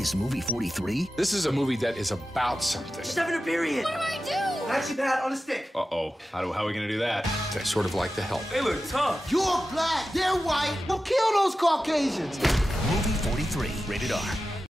is movie 43? This is a movie that is about something. Just having a period. What do I do? Action pad on a stick. Uh-oh. How, do, how are we gonna do that? I sort of like the help. They look tough. You're black, they're white. We'll kill those Caucasians. Movie 43, rated R.